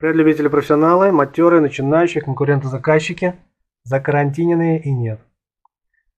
Привет, любители профессионалы, матерые, начинающие, конкуренты-заказчики, закарантиненные и нет.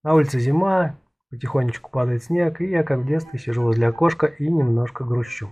На улице зима, потихонечку падает снег, и я, как в детстве, сижу возле окошка и немножко грущу.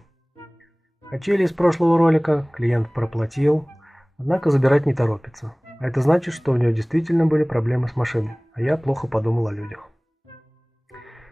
Качели из прошлого ролика клиент проплатил, однако забирать не торопится. А это значит, что у него действительно были проблемы с машиной, а я плохо подумал о людях.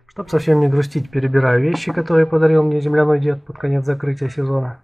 Чтоб совсем не грустить, перебираю вещи, которые подарил мне земляной дед под конец закрытия сезона.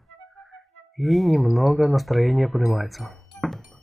И немного настроение поднимается.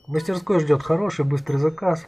В мастерской ждет хороший быстрый заказ,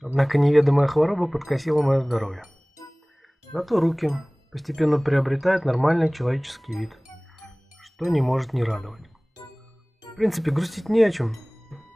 однако неведомая хвороба подкосила мое здоровье. Зато руки постепенно приобретают нормальный человеческий вид, что не может не радовать. В принципе, грустить не о чем.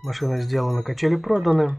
Машина сделана, качели проданы.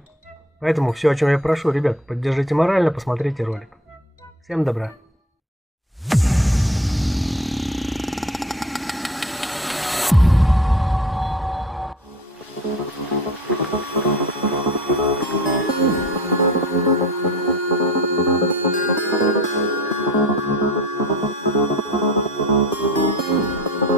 Поэтому все, о чем я прошу, ребят, поддержите морально, посмотрите ролик. Всем добра.